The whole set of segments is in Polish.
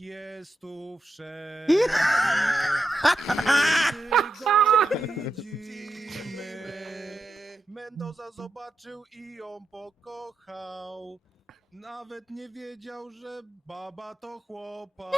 jest tu wszędzie. Wszyscy go widzimy. Mendoza zobaczył i ją pokochał. Nawet nie wiedział, że baba to chłopak.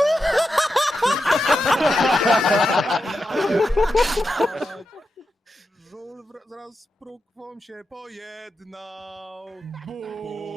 Żul wra- wraz z prókwą się pojednał. Bóg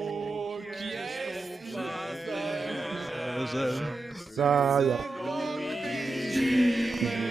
wszędzie. Zaja.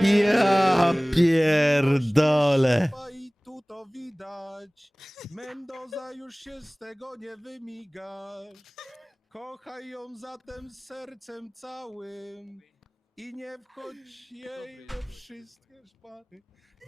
Ja pierdolę. Chyba I tu to widać. Mendoza już się z tego nie wymigasz. Kochaj ją zatem z sercem całym. I nie wchodź jej we wszystkie szpary.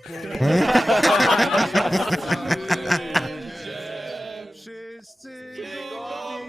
Wszyscy go